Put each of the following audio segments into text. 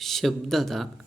ಶಬ್ದದ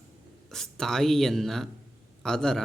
ಸ್ಥಾಯಿಯನ್ನು ಅದರ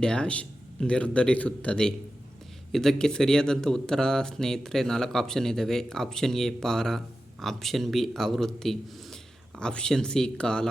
ಡ್ಯಾಶ್ ನಿರ್ಧರಿಸುತ್ತದೆ. ಇದಕ್ಕೆ ಸರಿಯಾದಂಥ ಉತ್ತರ ಸ್ನೇಹಿತರೆ, ನಾಲ್ಕು ಆಪ್ಷನ್ ಇದ್ದಾವೆ ಆಪ್ಷನ್ ಎ ಪಾರ. ಆಪ್ಷನ್ ಬಿ ಆವೃತ್ತಿ. ಆಪ್ಷನ್ ಸಿ ಕಾಲ.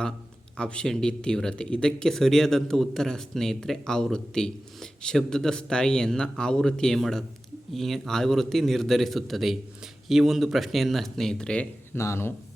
ಆಪ್ಷನ್ ಡಿ ತೀವ್ರತೆ. ಇದಕ್ಕೆ ಸರಿಯಾದಂಥ ಉತ್ತರ ಸ್ನೇಹಿತರೆ, ಆವೃತ್ತಿ. ಶಬ್ದದ ಸ್ಥಾಯಿಯನ್ನು ಆವೃತ್ತಿ ಏನು ಮಾಡ, ಆವೃತ್ತಿ ನಿರ್ಧರಿಸುತ್ತದೆ. ಈ ಒಂದು ಪ್ರಶ್ನೆಯನ್ನು ಸ್ನೇಹಿತರೆ, ನಾನು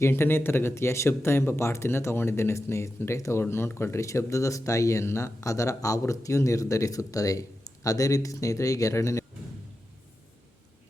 ಎಂಟನೇ ತರಗತಿಯ ಶಬ್ದ ಎಂಬ ಪಾಠದಿಂದ ತಗೊಂಡಿದ್ದೇನೆ ಸ್ನೇಹಿತರೆ. ತಗೊಂಡು ನೋಡ್ಕೊಳ್ರಿ. ಶಬ್ದದ ಸ್ಥಾಯಿಯನ್ನು ಅದರ ಆವೃತ್ತಿಯು ನಿರ್ಧರಿಸುತ್ತದೆ. ಅದೇ ರೀತಿ ಸ್ನೇಹಿತರೆ, ಈಗ ಎರಡನೇ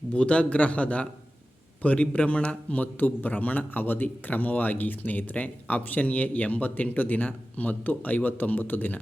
ಬುಧಗ್ರಹದ ಪರಿಭ್ರಮಣ ಮತ್ತು ಭ್ರಮಣ ಅವಧಿ ಕ್ರಮವಾಗಿ ಸ್ನೇಹಿತರೆ, ಆಪ್ಷನ್ ಎ ಎಂಬತ್ತೆಂಟು ದಿನ ಮತ್ತು ಐವತ್ತೊಂಬತ್ತು ದಿನ.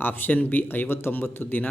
ಆಪ್ಷನ್ ಬಿ ಐವತ್ತೊಂಬತ್ತು ದಿನ,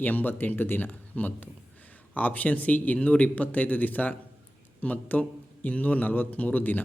ಎಂಬತ್ತೆಂಟು ದಿನ ಮತ್ತು ಆಪ್ಷನ್ ಸಿ ಇನ್ನೂರ ಇಪ್ಪತ್ತೈದು ದಿವಸ ಮತ್ತು ಇನ್ನೂರ ನಲವತ್ತ್ಮೂರು ದಿನ.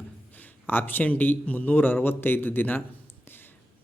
ಆಪ್ಷನ್ ಡಿ ಮುನ್ನೂರ ಅರವತ್ತೈದು ದಿನ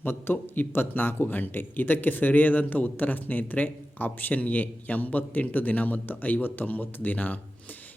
ಮತ್ತು ಇಪ್ಪತ್ತ್ನಾಲ್ಕು ಗಂಟೆ. ಇದಕ್ಕೆ ಸರಿಯಾದಂಥ ಉತ್ತರ ಸ್ನೇಹಿತರೆ, ಆಪ್ಷನ್ ಎ ಎಂಬತ್ತೆಂಟು ದಿನ ಮತ್ತು ಐವತ್ತೊಂಬತ್ತು ದಿನ.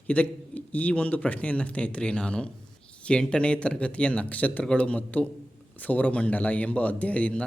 ಇದಕ್ಕೆ ಈ ಒಂದು ಪ್ರಶ್ನೆಯನ್ನು ಸ್ನೇಹಿತರೆ ನಾನು ಎಂಟನೇ ತರಗತಿಯ ನಕ್ಷತ್ರಗಳು ಮತ್ತು ಸೌರಮಂಡಲ ಎಂಬ ಅಧ್ಯಾಯದಿಂದ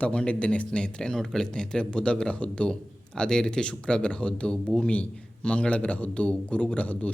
ತಗೊಂಡಿದ್ದೇನೆ ಸ್ನೇಹಿತರೆ, ನೋಡ್ಕೊಳ್ಳಿ ಸ್ನೇಹಿತರೆ. ಬುಧ ಗ್ರಹದ್ದು, ಅದೇ ರೀತಿ ಶುಕ್ರ ಗ್ರಹದ್ದು, ಭೂಮಿ, ಮಂಗಳ ಗ್ರಹದ್ದು, ಗುರು ಗ್ರಹದ್ದು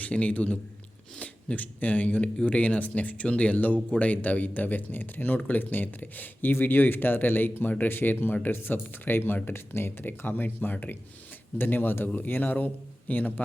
ಶನಿದು ಯುರೇನಸ್ ನೆಫ್ಚೊಂದು ಎಲ್ಲವೂ ಕೂಡ ಇದ್ದಾವೆ ಇದ್ದಾವೆ ಸ್ನೇಹಿತರೆ. ನೋಡ್ಕೊಳ್ಳಿ ಸ್ನೇಹಿತರೆ. ಈ ವಿಡಿಯೋ ಇಷ್ಟ ಆದರೆ ಲೈಕ್ ಮಾಡಿರಿ, ಶೇರ್ ಮಾಡಿರಿ, ಸಬ್ಸ್ಕ್ರೈಬ್ ಮಾಡಿರಿ ಸ್ನೇಹಿತರೆ. ಕಾಮೆಂಟ್ ಮಾಡಿರಿ. ಧನ್ಯವಾದಗಳು. ಏನಾರು ಏನಪ್ಪ,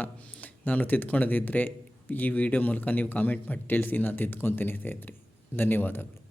ನಾನು ತಿದ್ಕೊಳ್ಳೋದಿದ್ದರೆ ಈ ವಿಡಿಯೋ ಮೂಲಕ ನೀವು ಕಾಮೆಂಟ್ ಮಾಡಿ, ತಿಳಿಸಿ, ನಾನು ತಿದ್ಕೊತೀನಿ ಸ್ನೇಹಿತರೆ. ಧನ್ಯವಾದಗಳು.